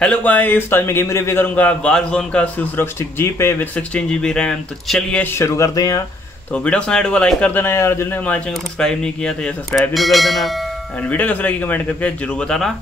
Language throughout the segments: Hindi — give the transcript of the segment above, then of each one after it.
हेलो गाइस आज मैं गेम रिव्यू करूँगा वार जोन का स्टिक जी पे विद 16 जीबी रैम तो चलिए शुरू करते हैं। तो वीडियो स्नाइड को लाइक कर देना यार, जिन्होंने हमारे चैनल को सब्सक्राइब नहीं किया तो ये सब्सक्राइब भी कर देना। एंड वीडियो कैसे लगी कमेंट करके ज़रूर बताना।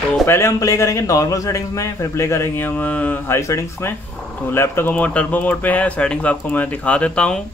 तो पहले हम प्ले करेंगे नॉर्मल सेटिंग्स में, फिर प्ले करेंगे हम हाई सेटिंग्स में। तो लैपटॉप मोड टर्बो मोड पे है सेटिंग्स आपको मैं दिखा देता हूँ।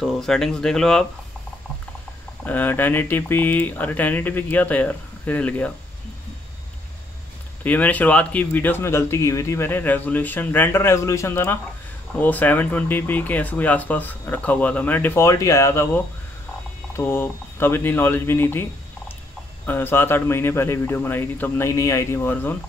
तो सेटिंग्स देख लो आप। टेन पी अरे टेन किया था यार, फिर हिल गया। तो ये मैंने शुरुआत की, वीडियोस में गलती की हुई थी मैंने। रेजोल्यूशन रेंडर रेजोल्यूशन था ना, वो 720p के ऐसे कोई आसपास रखा हुआ था। मैंने डिफ़ॉल्ट ही आया था वो तो तब इतनी नॉलेज भी नहीं थी। सात आठ महीने पहले वीडियो बनाई थी, तब नई नई आई थी वॉरजोन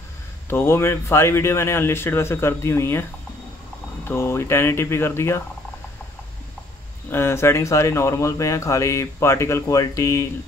तो वो मेरी सारी वीडियो मैंने अनलिस्टेड वैसे कर दी हुई हैं। तो टेन एटी कर दिया। सेटिंग सारी नॉर्मल पे हैं, खाली पार्टिकल क्वालिटी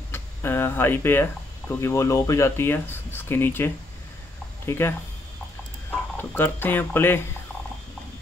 हाई पे है, क्योंकि वो लो पे जाती है इसके नीचे। ठीक है? तो करते हैं प्ले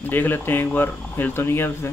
देख लेते हैं एक बार। हिल तो नहीं गया उसे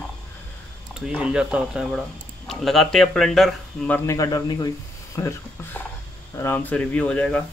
तो ये हिल जाता होता है बड़ा। लगाते हैं प्लेंडर मरने का डर नहीं कोई। फिर आराम से रिव्यू हो जाएगा।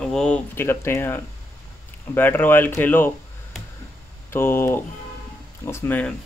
वो क्या कहते हैं? बैटर ऑयल खेलो। तो उसमें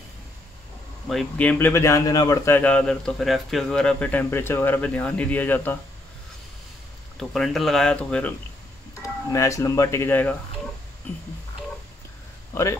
भाई गेम प्ले पे ध्यान देना पड़ता है ज़्यादा देर तो फिर एफपीएस वगैरह पे टेम्परेचर वगैरह पे ध्यान नहीं दिया जाता। तो प्लेंडर लगाया तो फिर मैच लंबा टिक जाएगा। अरे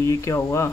ये क्या हुआ?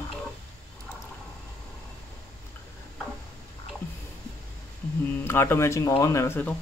ऑटो मैचिंग ऑन है वैसे तो।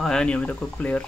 आया नहीं अभी तक कोई प्लेयर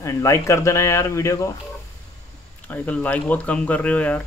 एंड लाइक कर देना यार वीडियो को। आजकल लाइक बहुत कम कर रहे हो यार।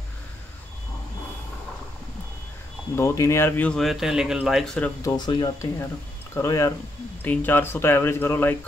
दो तीन यार व्यूज़ हुए थे लेकिन लाइक सिर्फ़ दो सौ ही आते हैं यार। करो यार, तीन चार सौ तो एवरेज करो लाइक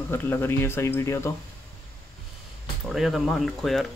अगर लग रही है सही वीडियो तो। थोड़ा ज़्यादा मान रखो यार।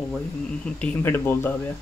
ओ भाई टीम मेट बोलता गया।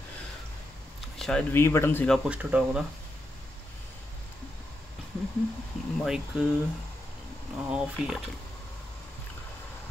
शायद वी बटन सीखा पुश टॉक का माइक ऑफ़ ही है, चलो।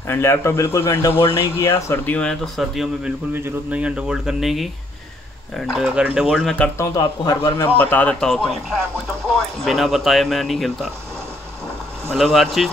एंड लैपटॉप बिल्कुल भी अंडरवोल्ड नहीं किया। सर्दियों में तो सर्दियों में बिल्कुल भी ज़रूरत नहीं है अंडरवोल्ड करने की। एंड अगर अंडरवर्ल्ड में करता हूँ तो आपको हर बार मैं बता देता होता हूँ। बिना बताए मैं नहीं खेलता। मतलब हर चीज़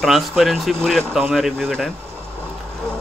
ट्रांसपेरेंसी पूरी रखता हूँ मैं रिव्यू के टाइम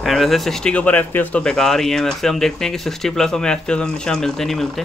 एंड वैसे सिक्सटी के ऊपर एफपीएस तो बेकार ही है। वैसे हम देखते हैं कि सिक्सटी प्लस हमें एफ़ हमेशा मिलते नहीं मिलते।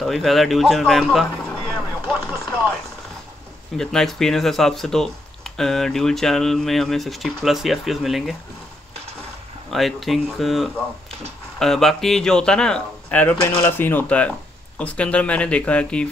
तभी फ़ायदा ड्यूल चैनल रैम का। जितना एक्सपीरियंस है हिसाब से तो ड्यूल चैनल में हमें सिक्सटी प्लस ही एफ़ मिलेंगे। आई थिंक बाकी जो होता है ना एरोप्लेन वाला सीन होता है, उसके अंदर मैंने देखा है कि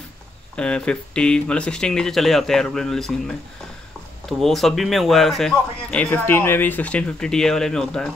फिफ्टी मतलब सिक्सटीन नीचे चले जाते हैं एरोप्लेन वाले सीन में। तो वो सभी में हुआ है वैसे। ए फिफ्टीन में भी सिक्सटीन फिफ्टी टी वाले में होता है।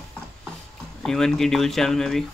इवन की ड्यूल चैनल में भी।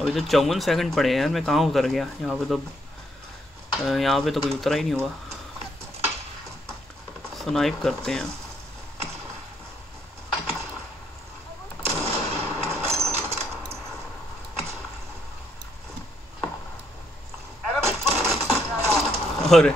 अभी तो चौवन सेकंड पड़े हैं मैं कहाँ उतर गया? यहाँ पे तो यहाँ पे तो कोई उतरा ही नहीं हुआ। सुनाइप करते हैं। अरे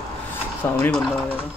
सामने बंदा आ गया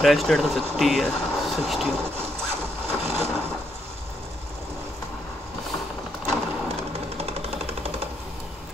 फ्रेश रेट तो सिक्सटी है सिक्सटी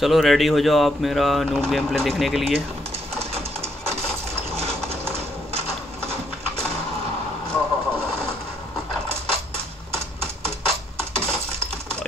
चलो रेडी हो जाओ आप मेरा नो गेम प्ले देखने के लिए।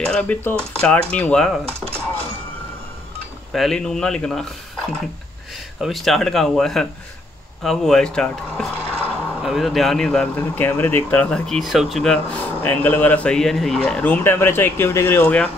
यार अभी तो स्टार्ट नहीं हुआ। पहले ही नूमना लिखना। अभी स्टार्ट कहाँ हुआ? है अब हुआ है स्टार्ट अभी तो ध्यान नहीं था, अभी तो कैमरे देखता रहा था कि सब जगह एंगल वगैरह सही है, नहीं सही है। रूम टेम्परेचर इक्कीस डिग्री हो गया।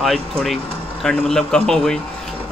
आज थोड़ी ठंड मतलब कम हो गई।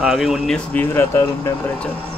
आगे उन्नीस बीस रहता है रूम टेम्परेचर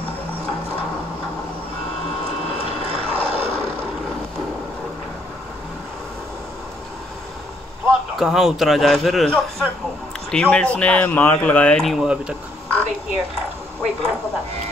कहाँ उतरा जाए? फिर टीममेट्स ने मार्क लगाया ही नहीं हुआ अभी तक।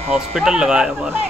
हॉस्पिटल लगाया हमारा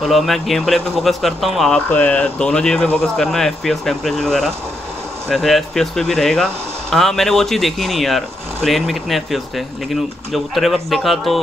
चलो मैं गेम प्ले पे फोकस करता हूँ। आप दोनों जगह पे फोकस करना एफ़ पी एस टेम्परेचर वगैरह। वैसे एफ़ पी एस पे भी रहेगा। हाँ मैंने वो चीज़ देखी नहीं यार। प्लेन में कितने एफ़ पी एस थे? लेकिन जब उतरे वक्त देखा तो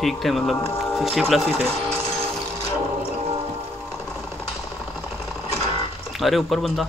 ठीक थे मतलब सिक्सटी प्लस ही थे। अरे ऊपर बंदा।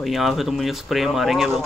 और यहाँ पे तो मुझे स्प्रे मारेंगे वो।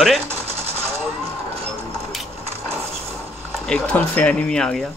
अरे! एकदम से एनिमी आ गया।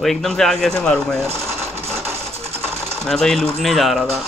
वो एकदम से आ कैसे मारूँ मैं यार। मैं तो ये लूटने जा रहा था।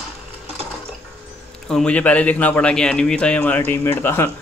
और मुझे पहले देखना पड़ा कि एनिमी था या हमारा टीममेट था।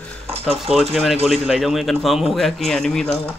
तब सोच के मैंने गोली चलाई। जब मुझे कंफर्म हो गया कि एनिमी था वो,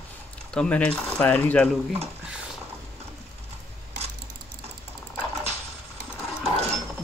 तब मैंने फायरिंग चालू की।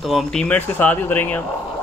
तो हम टीममेट्स के साथ ही उतरेंगे अब।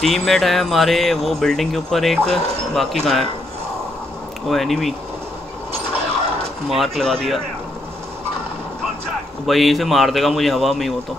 टीममेट है हमारे, वो बिल्डिंग के ऊपर एक, बाकी कहाँ है? वो एनिमी मार्क लगा दिया। भाई यहीं से मार देगा मुझे हवा में ही हो तो।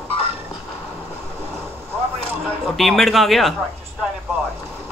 और टीममेट कहाँ गया?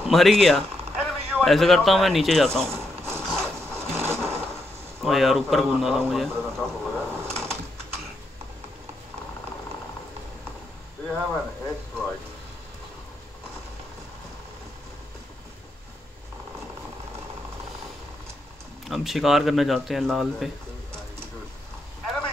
मर ही गया। ऐसे करता हूँ, मैं नीचे जाता हूँ। और यार, ऊपर घूमना था मुझे। हम शिकार करना चाहते हैं लाल पे।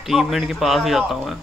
टीममेट के पास ही जाता हूँ मैं.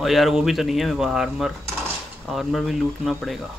और यार वो भी तो नहीं है मेरे पास आर्मर आर्मर भी लूटना पड़ेगा।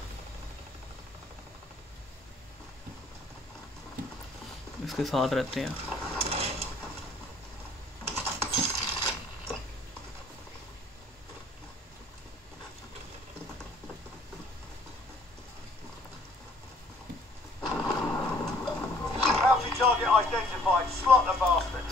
इसके साथ रहते हैं।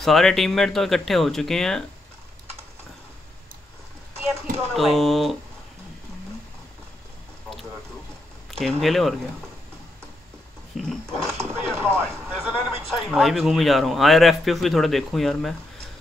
सारे टीममेट तो इकट्ठे हो चुके हैं। तो गेम खेले और क्या. वही भी घूम ही जा रहा हूँ। हाँ यार एफ़ भी थोड़ा देखूँ यार मैं।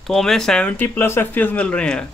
तो हमें सेवेंटी प्लस एफ़ मिल रहे हैं।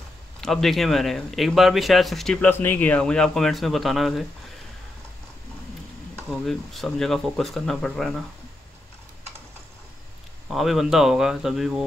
अब देखें मैंने। एक बार भी शायद सिक्सटी प्लस नहीं किया। मुझे आप कमेंट्स में बताना वैसे। सब जगह फोकस करना पड़ रहा है ना। वहाँ भी बंदा होगा तभी वो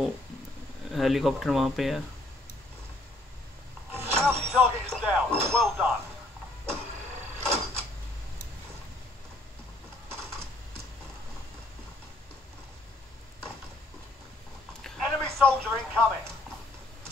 हेलीकॉप्टर वहाँ पे है।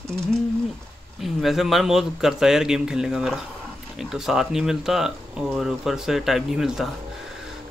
Incoming. वैसे मन बहुत करता है यार गेम खेलने का मेरा। एक तो साथ नहीं मिलता और ऊपर से टाइम नहीं मिलता।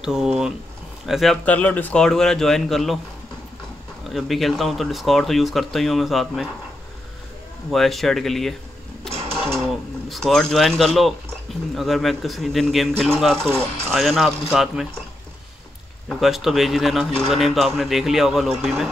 तो ऐसे आप कर लो डिस्कॉर्ड वगैरह ज्वाइन कर लो। जब भी खेलता हूँ तो डिस्कॉर्ड तो यूज़ करता ही हूँ मैं साथ में वॉइस चैट के लिए। तो डिस्कॉर्ड ज्वाइन कर लो। अगर मैं किसी दिन गेम खेलूँगा तो आ जाना आप भी साथ में। रिक्वेस्ट तो भेज ही देना। यूज़र नेम तो आपने देख लिया होगा लॉबी में।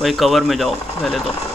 भाई कवर में जाओ पहले तो।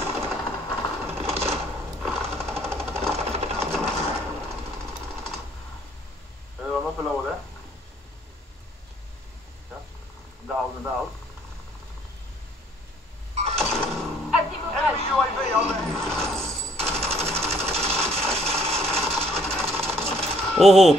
ओहो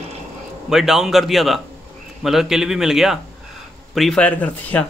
भाई डाउन कर दिया था। मतलब किल भी मिल गया। प्री फायर कर दिया।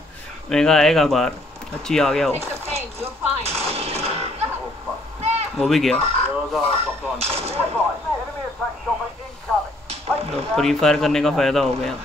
महँगा आएगा बाहर। अच्छी आ गया वो। वो भी गया। प्री फायर करने का फ़ायदा हो गया।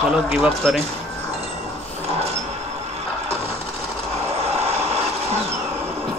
चलो गिव अप करें।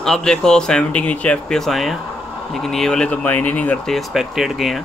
अब देखो 70 के नीचे एफपीएस आए हैं, लेकिन ये वाले तो मायने नहीं करते स्पेक्टेड के हैं।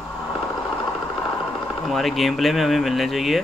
हमारे गेम प्ले में हमें मिलने चाहिए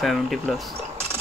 70 प्लस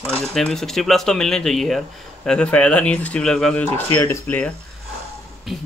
और जितने भी 60 प्लस तो मिलने चाहिए यार। वैसे फ़ायदा नहीं है 60 प्लस का, क्योंकि सिक्सटी या डिस्प्ले है।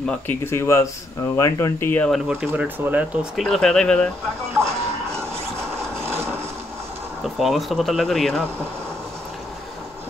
बाकी किसी के पास वन ट्वेंटी या वन फोर्टी पर वाला है तो उसके लिए तो फ़ायदा ही फ़ायदा है। परफॉर्मेंस तो पता लग रही है ना आपको?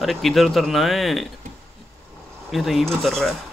अरे किधर उतरना है? ये तो यहीं पे उतर रहा है।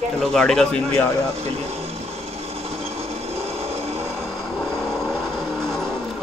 चलो, गाड़ी का सीन भी आ गया आपके लिए।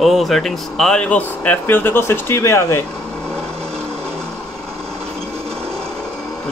ओह सेटिंग्स आ, देखो एफ़ देखो 60 पे आ गए।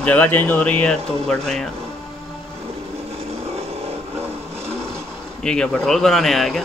जगह चेंज हो रही है तो बढ़ रहे हैं। ये क्या, पेट्रोल बनाने आया क्या?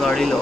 गाड़ी लो.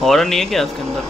हॉरर नहीं है क्या उसके अंदर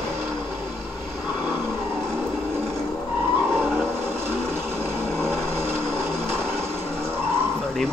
गाड़ी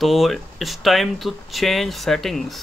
तो इस टाइम टू चेंज सेटिंग्स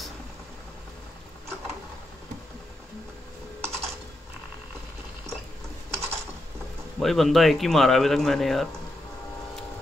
भाई बंदा एक ही मारा अभी तक मैंने यार।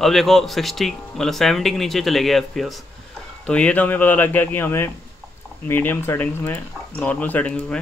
अब देखो 60 मतलब 70 के नीचे चले गए एफपीएस तो ये तो हमें पता लग गया कि हमें मीडियम सेटिंग्स में नॉर्मल सेटिंग्स में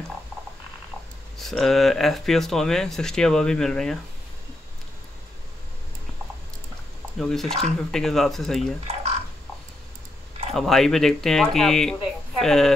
एफपीएस तो हमें 60 अब भी मिल रहे हैं। जो कि 1650 के हिसाब से सही है। अब हाई पे देखते हैं कि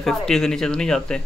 फिफ्टी से नीचे तो नहीं जाते।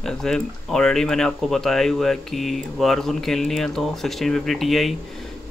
वैसे ऑलरेडी मैंने आपको बताया ही हुआ है कि वारजोन खेलनी है तो 1650 Ti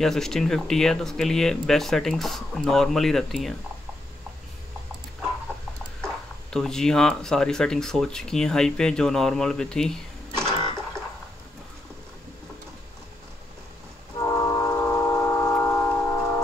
या 1650 है तो उसके लिए बेस्ट सेटिंग्स नॉर्मल ही रहती हैं। तो जी हाँ सारी सेटिंग्स हो चुकी हैं हाई पे जो नॉर्मल पे थी।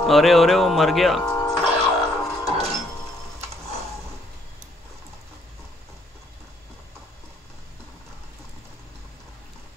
अरे अरे वो मर गया।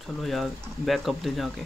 चलो यार बैकअप दे जाके.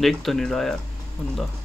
देख तो नहीं रहा यार बंदा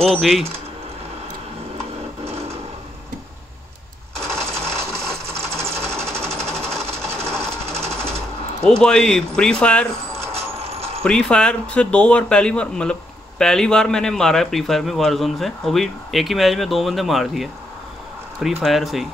हो गई। ओ भाई फ्री फायर फ्री फायर से दो बार पहली बार मतलब पहली बार मैंने मारा है फ्री फायर में वार जोन से। वो भी एक ही मैच में दो बंदे मार दिए। फ्री फायर से ही।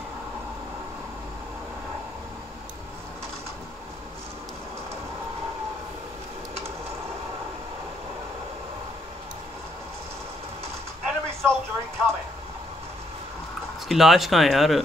इसकी लाश कहाँ है यार?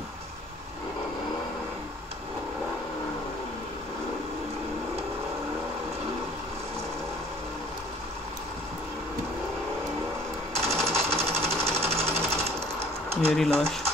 मेरी लाश।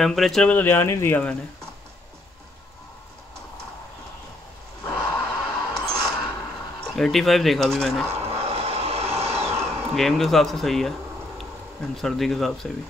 टेम्परेचर पे तो ध्यान ही दिया मैंने। एटी फाइव देखा भी मैंने। गेम के हिसाब से सही है एंड सर्दी के हिसाब से भी।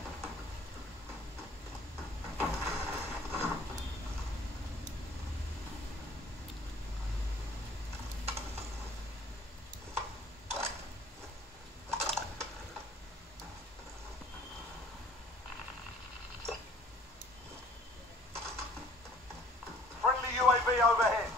me over here.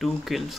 Two kills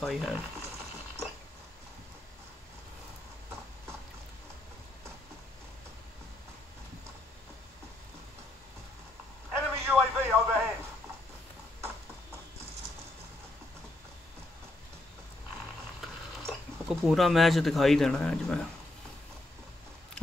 पूरा मैच दिखाई देना है आज मैं।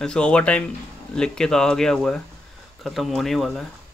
ऐसे ओवर टाइम लिख के तो आ गया हुआ है। ख़त्म होने वाला है।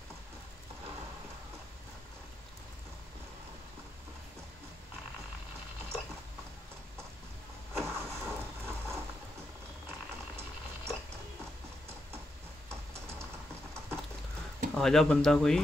आ जा बंदा कोई।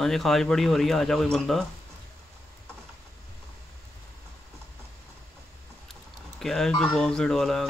जी खाज बड़ी हो रही है आ जा कोई बंदा। क्या है जो बॉम्बेड वाला है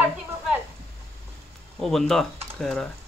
वो? बंदा कह रहा है।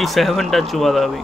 एट्टी सेवन टच हुआ था अभी।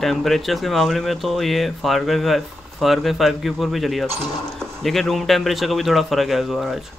टेम्परेचर के मामले में तो ये फारगई फाइव फारगई फाइव के ऊपर भी चली जाती है। लेकिन रूम टेम्परेचर का भी थोड़ा फ़र्क है इस बार आज।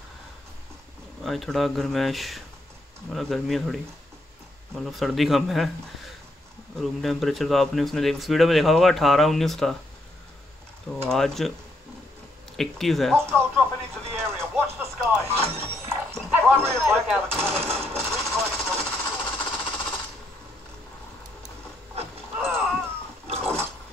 आज थोड़ा गर्मैश मतलब गर्मी है थोड़ी। मतलब सर्दी कम है। रूम टेम्परेचर तो आपने उसने देख, उस वीडियो में देखा होगा, अठारह उन्नीस था। तो आज इक्कीस है। the skies. Primary objective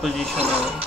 position over.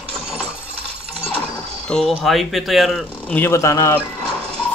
तो हाई पे तो यार मुझे बताना, आप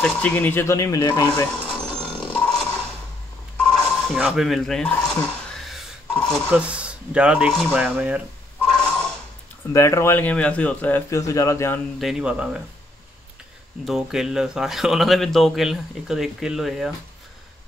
सिक्सटी के नीचे तो नहीं मिले कहीं पे? यहाँ पे मिल रहे हैं। तो फोकस ज़्यादा देख नहीं पाया मैं यार। बैटर वाले गेम ऐसे ही होता है एफ़ पे ज़्यादा ध्यान दे नहीं पाता मैं। दो किल सारे उन्होंने भी दो किल एक किल हो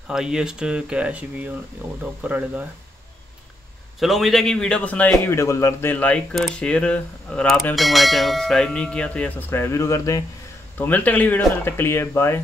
हाईएस्ट कैश भी उपर वाले का चलो, उम्मीद है कि वीडियो पसंद आएगी। वीडियो को लड़ दें लाइक शेयर अगर आपने अभी तक हमारे चैनल को सब्सक्राइब नहीं किया तो यह सब्सक्राइब ज़रूर कर दें। तो मिलते अगली वीडियो तक के लिए बाय